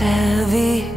heavy,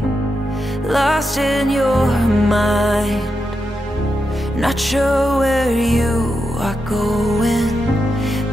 lost in your mind. Not sure where you are going,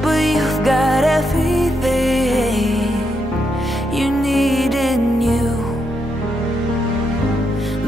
but you've got everything you need in you.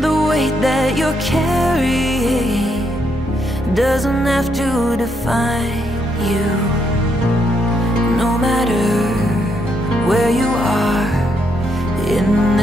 The weight that you're carrying doesn't have to define you.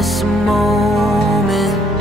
This moment,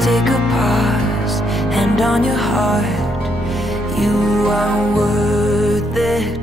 take a pause and on your heart. You are worth it.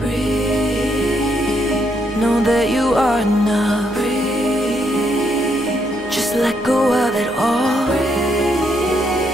Breathe. Know that you are enough. Breathe. Just let go of it all. Breathe.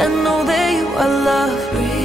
And know that you are loved. Breathe.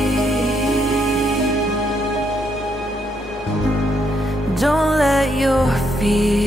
Don't let your fear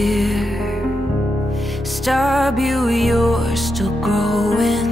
stop you. You're still growing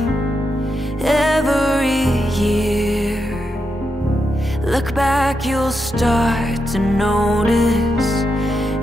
every year. Look back, you'll start to notice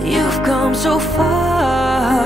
you've come so far.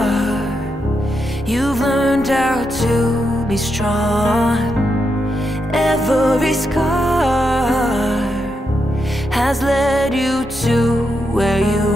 You've learned how to be strong. Every scar has led you to where you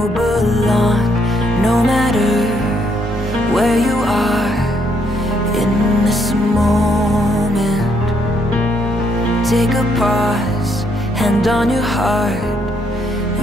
take a pause, hand on your heart.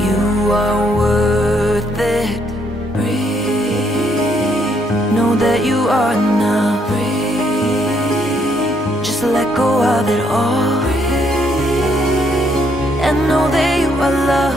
You are worth it. Breathe. Know that you are enough. Breathe. Just let go of it all. Breathe. And know that you are loved.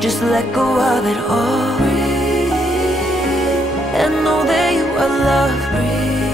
Just let go of it all. And know that you are loved. Breathe.